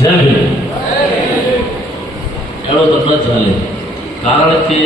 જય ભીમ એનો તમને ચાલે કારણ કે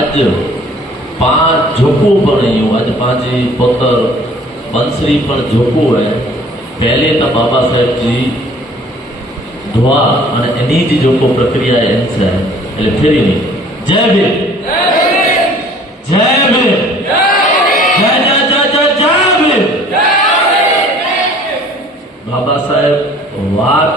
આજે પાંચ જોકું પણ એવું આજે પાંચ પોતર બંસરી પણ જોકું હોય પહેલે તો બાબા સાહેબજી ધોવા અને એની જ જોકો પ્રક્રિયા એમ છે એટલે ફેરી નહીં જય ભીમ જય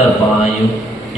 સાકાર પણાયું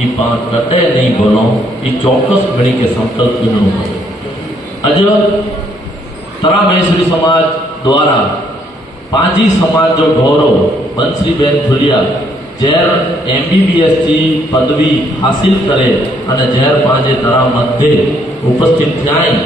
એ પણ કદાય નહીં ભલો એ ચોક્કસ ગણી કે સંકલ્પ ગણવું પડે અજ તરા મહેશ્વરી સમાજ દ્વારા પાંજી સમાજ જો ગૌરવ બંશ્રીબેન ભુલિયા ઝેર એમબીબીએસથી પદવી હાસિલ કરે અને ઝેર પાંજે તરા મધ્યે ઉપસ્થિત થાય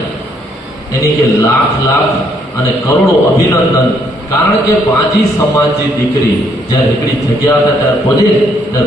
એની કે લાખ લાખ અને કરોડો અભિનંદન કારણ કે વાજી સમાજની દીકરી જ્યારે નીકળી જગ્યા હતા ત્યારે પહોંચી ત્યારે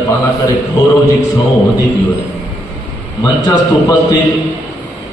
પાના કરે ગૌરવજી ક્ષણો વધી ગયો ને મંચસ્થ ઉપસ્થિત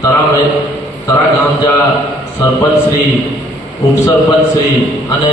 તરા તરા ગામજા સરપંચ શ્રી ઉપસરપંચ શ્રી અને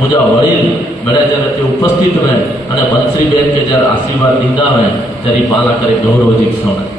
મુજા વડીલ મળ્યા જ્યારે તે ઉપસ્થિત રહે અને બંશ્રીબેન કે જ્યારે આશીર્વાદ લીધા હોય ત્યારે પાના કરે ગૌરવજી ક્ષણ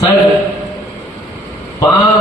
સાહેબ પા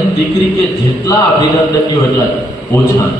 એમ દીકરી કે જેટલા અભિનંદન એટલા ઓછા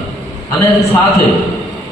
અને એની સાથે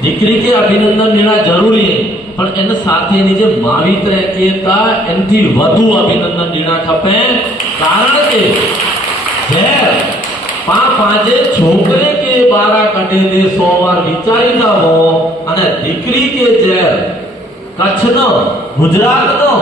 દીકરી કે અભિનંદન લેણા જરૂરી હે પણ એને સાથેની જે માવિત્ર એકતા એનાથી વધુ અભિનંદન લેણા ખપે કારણ કે ઘેર પા પાંચે છોકરે કે બારા કઢીને સો વાર વિચારીતા હો અને દીકરી કે ઝેર કચ્છનો ગુજરાતનો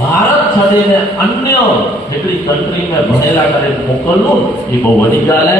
ભારત છડીને અન્ય એકડી કન્ટ્રીમાં ભણેલા કરીને મોકલવું એ બહુ વધી ગાલે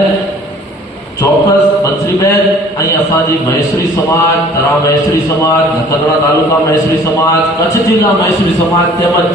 ચોક્કસ બંસરીબેન અહીં અસાજી મહેશ્વરી સમાજ તરા મહેશ્વરી સમાજ ધકડરા તાલુકા મહેશ્વરી સમાજ કચ્છ જિલ્લા મહેશ્વરી સમાજ તેમજ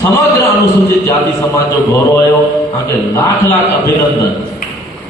સમગ્ર અનુસૂચિત જાતિ સમાજનો ગૌરવ આવ્યો આગે લાખ લાખ અભિનંદન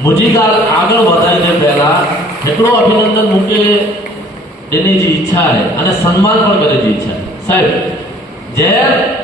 મુજીગાર આગળ વધારીને પહેલા એટલો અભિનંદન મૂકે એની જે ઈચ્છા છે અને સન્માન પણ કરે જે ઈચ્છા સાહેબ જેમ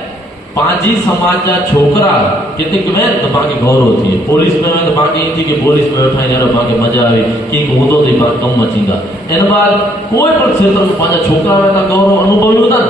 પાંજી સમાજના છોકરા કે મેં તમારી ગૌરવ થઈએ પોલીસ મેં તમારી એમ કે પોલીસ મેં વેઠાઈ જ્યારે તમારે મજા આવી કે હું તો થઈ પાક કમ મચીંદા એના બાદ કોઈ પણ ક્ષેત્રમાં પાંજા છોકરા હતા ગૌરવ અનુભવ્યું હતા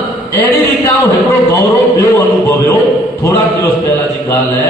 એની રીતે આવું હેકડો ગૌરવ બેવો અનુભવ્યો થોડાક દિવસ પહેલાની ગાલ હે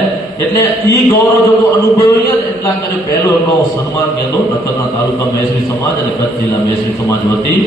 એટલે ઈ ગૌરવ જો અનુભવ્યો ને એટલા કરે પહેલો એમનો સન્માન કેતો નખત્રા તાલુકા મેસરી સમાજ અને કચ્છ જિલ્લા મેસરી સમાજ વતી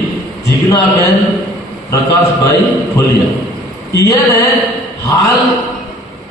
જિજ્ઞાબેન પ્રકાશભાઈ ખોલિયા ઈએને हाल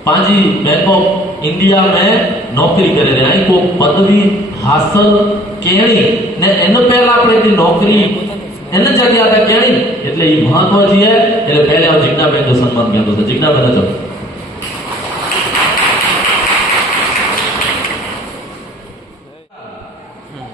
पाजी बैक ऑफ इंडिया में नौकरी करे रेया को पदवी हासिल केणी ने एनो पेला अपनी नौकरी एन जदिया केणी એટલે ઈ મહત્વ છે એટલે પેલો જિનામે તો સન્માન કેતો જિનામે તો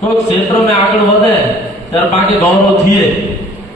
પો ક્ષેત્રમાં આગળ હોને ત્યાર બાકી દોનો થીએ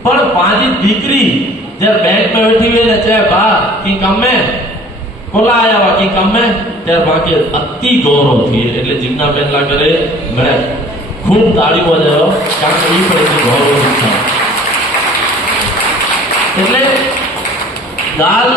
પણ પાજી દીકરી જે બેક બેઠી વેને ચા બા બાકી ગમે બોલાયા બાકી ગમે ત્યાર બાકી અતિ ગૌરવ થી એટલે જીમના પહેલા કરે મને ખૂબ તાળી વજાયો કારણ કે એ પણ એટલી ગૌરવ એટલે ગાલ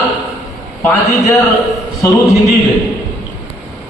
પાંચી જ્યારે શરૂ થીંદી લે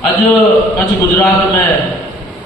અજ કચ્છ ગુજરાત મેં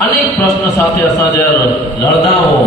અનેક પ્રશ્ન સાથે અસાં જ્યારે લડતા હો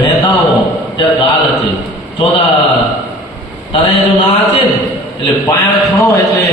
વહેતા હો ત્યારે ગાલ હતી ચોદા તને જો ના હતી ને એટલે પાયા થો એટલે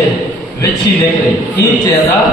વેચી લેકલે ઈ ચેદા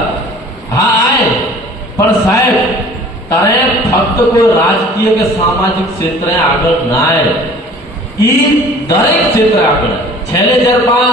હા આય પણ સાહેબ તારે ફક્ત કોઈ રાજકીય કે સામાજિક ક્ષેત્રે આડો ન આય ઈ દરેક ક્ષેત્ર આપણે એટલે જરપા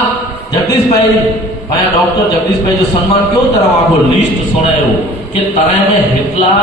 જજજીસભાઈ આ ડોક્ટર જજજીસભાઈ જે સન્માન કયો તરહ આપો લિસ્ટ સોણાયો કે તારે મે હેતલા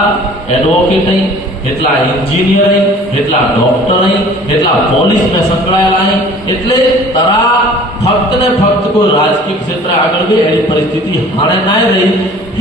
એડવોકેટ કઈ એટલા એન્જિનિયરિંગ એટલા ડોક્ટરિંગ એટલા પોલીસમાં સંકળાયેલા છે એટલે તરા ફક્ત ને ફક્ત કોઈ રાજકીય ક્ષેત્રે આગળ બે એની પરિસ્થિતિ હાણે ના રહી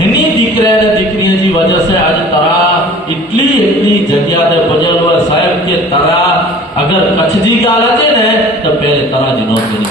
એની દીકરા અને દીકરીની વજહ છે આજે તરા એટલી એટલી જગ્યાને બજાલવા સાહેબ કે તરા અગર કચ્છ જી ગાલ હતી ને તો પહેલે તરાજી નહોતી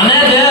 અને જે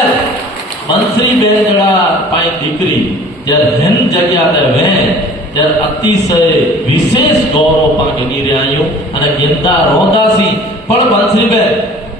મંત્રી બે જણા પાઈ દીકરી જ્યારે હિન્દ જગ્યા તે વેણ ત્યારે અતિશય વિશેષ ગૌરવ પામી નિર્યાયું અને ગેંદા રોંધાસી પણ બંસીબેન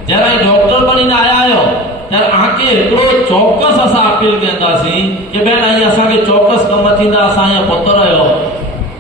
જ્યારે અહીં ડોક્ટર બનીને આવ્યા આવ્યો ત્યારે આંકે એટલો ચોક્કસ અસા અપીલ કહેતાસી કે બેન અહીં અસાંકે ચોક્કસ કમથી ના અસા અહીંયા પતો રહ્યો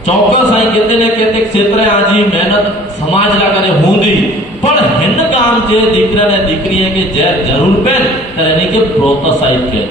ચોક્કસ અહીં કેતે ને કેતે ક્ષેત્રે આજી મહેનત સમાજ લાગને હુંડી પણ હેન કામ છે દીકરા ને દીકરીએ કે જે જરૂર બેન ત્યારે એને કે પ્રોત્સાહિત કે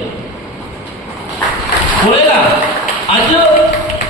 બોલેલા આજે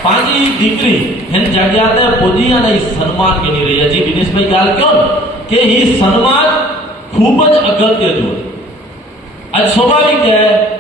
પાંચી દીકરી એને જગ્યાતે પૂજી અને એ સન્માન ગણી રહી હજી દિનેશભાઈ ખ્યાલ કયો કે એ સન્માન ખૂબ જ અગત્યનું આજ સ્વાભાવિક છે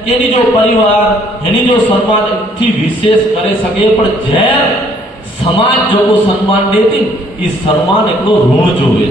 કે એની જો પરિવાર એની જો સન્માનથી વિશેષ કરી શકે પણ ઝેર સમાજ જોકો સન્માન દેતી એ સન્માન એટલો ઋણ જોવે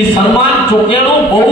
એ સન્માન ચોકેણું બહુ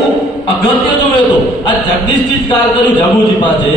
અગત્ય જોવે તો આ જગદીશજી જ કાર્ય કર્યું જગુજી પાસે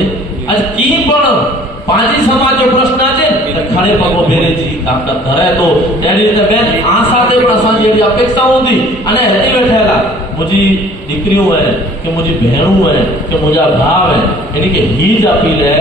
આજ કી પણ પાણી સમાજો પ્રશ્ન આજે કે ખરેખર પગો ભેરેજી કામ તો કરે તો તે રીતે મેં આસાતે પ્રસાદ જેવી અપેક્ષા હતી અને અહીં બેઠેલા મુજી દીકરી હોય કે મુજી ભેરું હોય કે મુજા ભાવ હે એટલે કે હી જ આપીને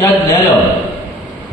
ક્યાં લેર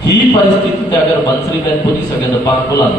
હી પરિસ્થિતિ કે આગર મનસરી મેં પૂછી શક્યા તો પાકુંલા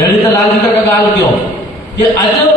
જરી તો લાગી કે ગાલ ક્યો કે અજબ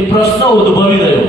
એ પ્રશ્ન ઉદ્ભવી રહ્યો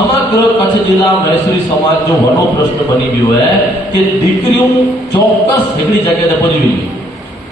અમક ગ્રામ પક્ષ જિલ્લા બરેસરી સમાજ જો વણો પ્રશ્ન બની ગયો હે કે દીકરીઓ ચોક્કસ હેડી જગ્યા દે પડવી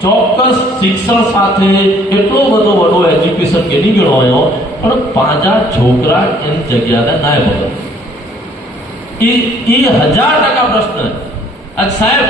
ચોક્કસ શિક્ષણ સાથે એટલો બધો વણો હે કે સરકેલી ગયો ઓ પણ પાજા છોકરા એની જગ્યા દા ના હે બોલ ઈ ઈ હજાર ટકા પ્રશ્ન છે અચ્છા સાહેબ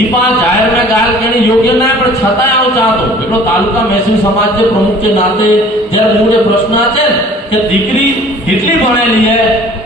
ઈ પા જાહેર મે ગાલ કે યોજના પણ છતા આવ ચાહો તો કેટો તાલુકા મેસૂર સમાજ જે પ્રમુખ કે નામે જે મુને પ્રશ્ન આચે કે દીકરી એટલી ભણેલી છે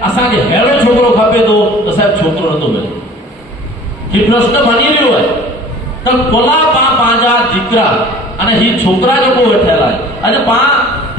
અસાંજે હેડો છોકરો ખપે તો તો સાહેબ છોકરો નતો મળે એ પ્રશ્ન બની રહ્યો હોય તો કોલા પા પાંજા દીકરા અને એ છોકરા લોકો બેઠેલા અને પા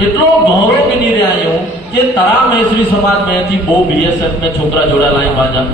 એટલો ગૌરવ બની રહ્યા એવું કે તરા મહેશ્રી સમાજ મેથી બહુ બીએસએફ ને છોકરા જોડેલા પાંજા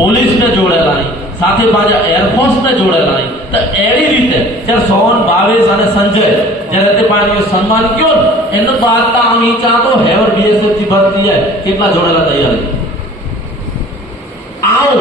પોલીસને જોડેલા સાથે પાછા એરફોર્સને જોડેલા નહીં તો એવી રીતે જ્યારે સોન બાવીસ અને સંજય જ્યારે તે પાંચનો સન્માન કયો ને એનો બાદતા આમ ઈચ્છા તો હેવર બીએસએફ થી ભરતી જાય કેટલા જોડેલા તૈયાર આવ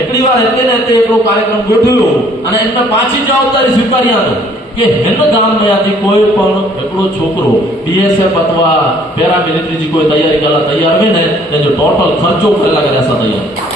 એટલી વાર એટલે ને તે એટલો કાર્યક્રમ ગોઠવ્યો અને એમને પાછી જવાબદારી સ્વીકારી આનો કે હેન ગામમાંથી કોઈ પણ એકડો છોકરો બીએસએફ અથવા પેરામિલિટરી કોઈ તૈયારી કરવા તૈયાર હોય ને એનો ટોટલ ખર્ચો કેટલા કર્યા તૈયાર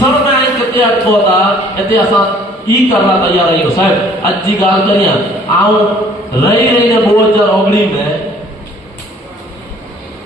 सरदा ऐं किथे अथो था हिते असां ई करण तयारु आहियूं साहिबु अॼु जी ॻाल्हि करी आऊं रही रही ॿ हज़ार ओगणी में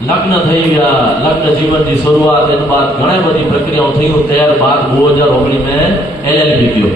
लग्न થઈ ગયા લગ્ન જીવન ની શરૂઆત એના બાદ ઘણી બધી પ્રક્રિયાઓ થયું ત્યાર બાદ 2019 માં એલએલબી થયો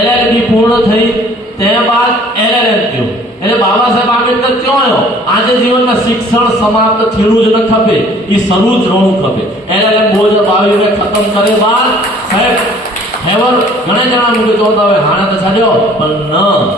એલએલબી પૂર્ણ થઈ ત્યાર બાદ એલએલએમ થયો એટલે બાબા સાહેબ આંબેડકર કયો રહ્યો આજે જીવનમાં શિક્ષણ સમાપ્ત થયેલું જ ન ખપે એ શરૂ જ રહેવું ખપે એને એમ બહુ જ બાવીને ખતમ કરે બાદ સાહેબ હેવર ઘણા જણા મૂકે તો હવે હાણે તો સાડ્યો પણ ન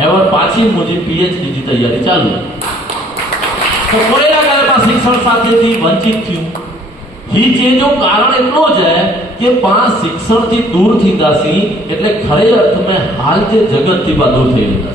હેવર પાછી મુજી પીએચડીની તૈયારી ચાલુ તો કોરેલા કાળમાં શિક્ષણ સાથેથી વંચિત થયું હી ચેન્જનું કારણ એટલું છે કે પાંચ શિક્ષણથી દૂર થઈ જશે એટલે ખરે અર્થમાં હાલ તે જગતથી બહાર દૂર થઈ જશે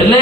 એટલે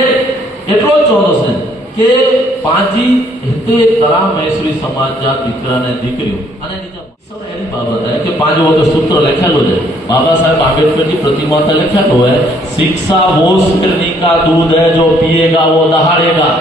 એટલો જ ચોનો છે કે પાંજી હિતે કલા મૈસુરી સમાજ જા દીકરાને દીકરીઓ અને એની બાબત હે કે પાંચવો તો સૂત્ર લખેલું છે બાબા સાહેબ આંબેડકર ની પ્રતિમા તો લખેલું હે શિક્ષા वो स्त्री का दूध है जो पिएगा वो दहाड़ेगा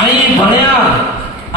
અહીં ભણ્યા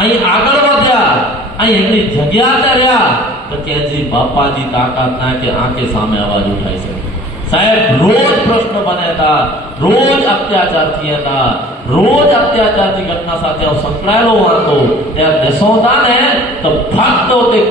અહીં આગળ વધ્યા અહીં એમની જગ્યા કર્યા તો કે બાપાજી તાકાત ના કે આંખે સામે અવાજ ઉઠાઈ શકે સાહેબ રોજ પ્રશ્ન બને હતા રોજ અત્યાચાર થયા હતા રોજ અત્યાચારની ઘટના સાથે સંકળાયેલો હતો ત્યારે દેશો હતા ને તો ફક્ત તે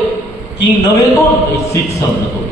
કિંગ નવે તો શિક્ષણ હતું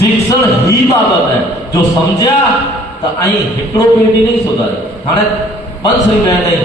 શિક્ષણ હી બાબત હે જો સમજ્યા તો અહીં હેકડો પેઢી નહીં સુધારે હાણે બંધ થઈ ગયા નહીં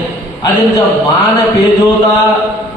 આજે જો માને પેજો હતા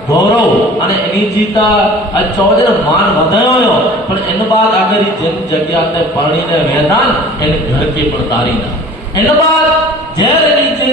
દોરો અને એનર્જીતા આ ચોજન માન વધાયો પણ એન બાદ આગે રી જે જગ્યા પર પાણી ને વેદાન એ ધરકી પડતા રીના એન બાદ જેર ની જે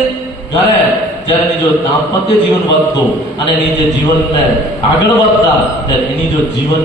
ઘરે જેની જો દાંપત્ય જીવન મત કો અને એની જે જીવન ને આગળ વધતા જેની જો જીવન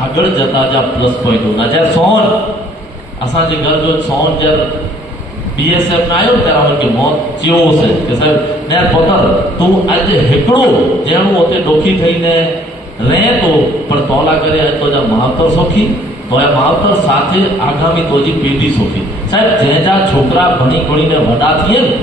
આગળ જતા જા પ્લસ પોય તો ના જા સોન આસા જે ઘર જો સોન જેર बीएसएफ में आयो तव्हां हुनखे मौत चयोसि की सर न पुत्र तूं अॼु हिकिड़ो ॼणो हुते ॾोखी थी न रहे थो तो, पर तौला करे अॼु तुंहिंजा मातर सौखी तुंहिंजा मातर साथे आगामी तुंहिंजी पीढ़ी सौखी साहिबु जंहिंजा छोकिरा भणी घुणी न वॾा थी वियनि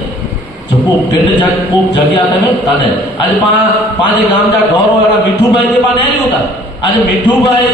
जेको पिंड जग को जॻहि अथव तॾहिं अॼु पाण पंहिंजे गाम जा गौरव अहिड़ा मिठू भाई ते पाण निहारियूं था अॼु मिठू भाई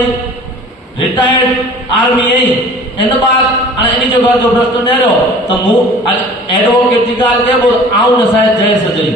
रिटायर्ड आर्मी आई એનો બાળક અને એની જો ઘર જો ભ્રષ્ટ નેર્યો તો હું એડવોકેટ ગાલ કે બોલ આવું ને સાહેબ જયેશ જઈ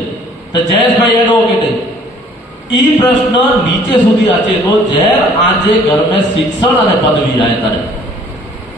તો જયેશભાઈ એડવોકેટ ઈ પ્રશ્ન નીચે સુધી અચેતો જેર આજે ઘર મે શિક્ષણ અને પદવી આય તરે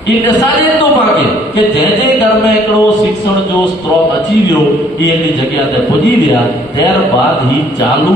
ઈ નસાલિયત નો ભાગે કે જે જે ઘર મે એકડો શિક્ષણ જો સ્ત્રોત અચીવ્યો એની જગ્યા તે પહોંચી ગયા ત્યારબાદ હી ચાલુ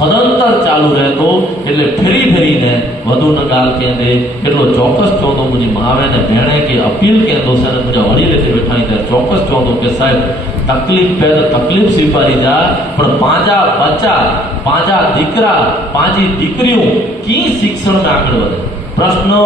સદંતર ચાલુ રહેતો એટલે ફેરી ફેરીને વધુ નકાર કહેંદે એટલો ચોક્કસ ચવંદો मुंहिंजी मावे ने भेण खे अपील कंदो सर मुंहिंजा वॾी रेते वेठा आहिनि त ચોક્કસ ચવંदो કે સાહેબ તકલીફ પે તો તકલીફ સ્વીકારી જા પણ પાંજા બચ્ચા પાંજા દીકરા પાંજી દીકરીઓ કી શિક્ષણ में આગળ વધે પ્રશ્નો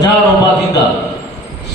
હજારો ઉભા થींदा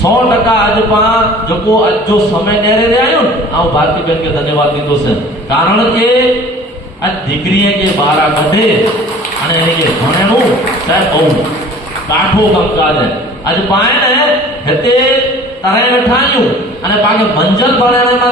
सौ टका अॼु पाण जेको अॼु जो समय नेरे रहिया आहियूं ऐं भारती बेन खे धन्यवाद ॾींदुसि कारण के આ દીકરીએ જે બારા બધે અને એને જે ભણેલું ત્યારે કહું કાઠો કંકાલે આજે પાયણે હેતે તારે બેઠાણ્યું અને પાકે મંજલ ભણે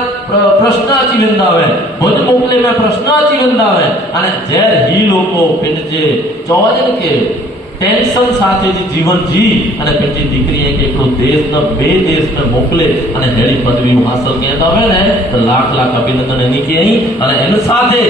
પ્રશ્ન ચિંદાવે ભુજ મોકલે મેં પ્રશ્ન ચિંદાવે અને ઝેર હી લોકો પિંજે ચોજન કે ટેન્શન સાથે જે જીવન જી અને પછી દીકરી એક એકલો દેશના બે દેશને મોકલે અને મેળી પદવીનું હાંસલ કહેતા હોય ને તો લાખ લાખ અભિનંદન એની કે અને એની સાથે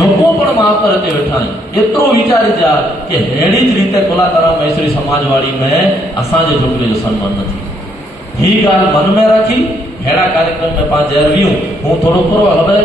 જોકો પણ માં પર તે વેઠાણી એટલું વિચારી જા કે હેડી જ રીતે કલાકારા મૈસરી સમાજવાળી મેં અસાંજે છોકરીનું સન્માન નથી ही गाल मन में रखी हेड़ा कार्यक्रम में पांच जरवी हूँ थोड़ो करो हमें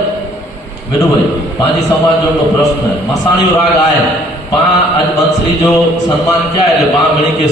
विनु भाई पांच समाज जो प्रश्न है मसाणी राग आए पां अॼु बंसरी जो सम्मान कया એટલે પાં ગણી કે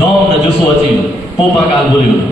જોમ ને જુસો અચી પોપા કાલ બોલ્યું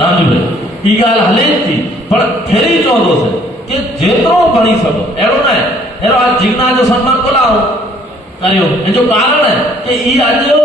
રામજીભાઈ ઈ ગાલ હલે થી પણ ફેરી ચોદો છે કે જેતરો ભણી શકો એનો ને એનો આ જીવના જો સન્માન કોલાઓ કર્યો એનો કારણ કે ઈ આજે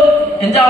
એના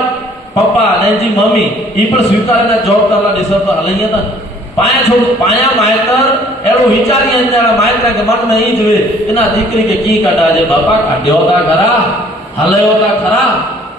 પપ્પા ને એની મમ્મી ઈ પણ સ્વીકારના જોબ તાલા ડિસર પર હલૈયા હતા પાયા છોડ પાયા માયતર એડો વિચારી અંજાણા માયતર કે મન નહીં જોવે એના દીકરી કે કી કાઢા જે બાપા કાઢ્યો હતા ખરા હલાયો હતા ખરા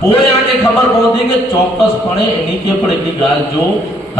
કોઈ આને ખબર પહોંચી કે ચોક્કસપણે એની કે પણ એટલી ગાલ જો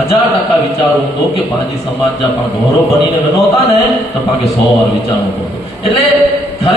હજાર ટકા વિચારો હતો કે ભાજી સમાજ જ્યાં પણ ઢોરો બનીને બનોતા ને તો પાકે સો વાર વિચારો હતો એટલે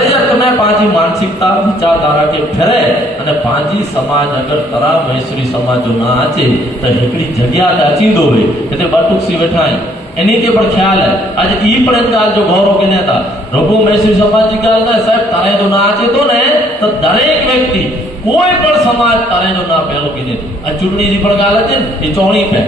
જ્યારે જ તમે પાંચી માનસિકતા વિચારધારા કે ફેરે અને પાંચી સમાજ અગર તરા મહેશ્વરી સમાજો ના આચે તો એકડી જગ્યા આચી દો એટલે બાટુક સી બેઠાય એની તે પણ ખ્યાલ હે આજે ઈ પણ એમ કાલ જો ગૌરવ કે નેતા રઘુ મહેશ્વરી સમાજ ની ગાલ ના સાહેબ તારે તો ના આચે તો ને તો દરેક વ્યક્તિ કોઈ પણ સમાજ તારે જો ના પહેલો કે ને આ ચૂંટણી ની પણ ગાલ છે ને એ ચોણી પે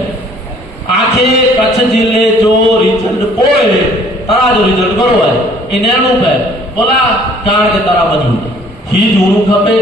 આખે કચ્છ જિલ્લે જો રિઝલ્ટ પોય તારા જો રિઝલ્ટ કરો હોય એ નેનું પે બલાત્કાર તારા બન્યું હી જોરું ખપે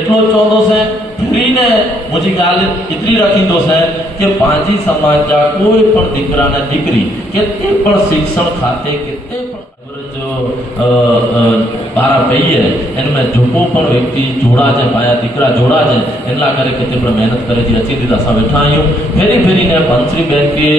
એટલો ચોંધો છે ફરીને મુજી ગાલ એટલી રાખી દો છે કે પાંચી સમાજના કોઈ પણ દીકરાને દીકરી કે તે પણ શિક્ષણ ખાતે કે તે પણ જો મારા ભાઈએ એને મેં જોકો પણ વ્યક્તિ જોડા છે માયા દીકરા જોડા છે એટલા કરે કે તે પણ મહેનત કરે છે અચી રીતે અસાં બેઠા આયું ફેરી ફેરીને ભંસરી બેન કે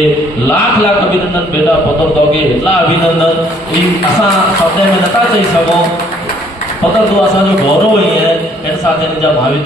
લાખ લાખ અભિનંદન બેટા પતર દોગે એટલા અભિનંદન એ અસાં શબ્દ મેં નતા કહી શકો પતર તો અસાંજો ગૌરવ અહીં इन साथ जा भावित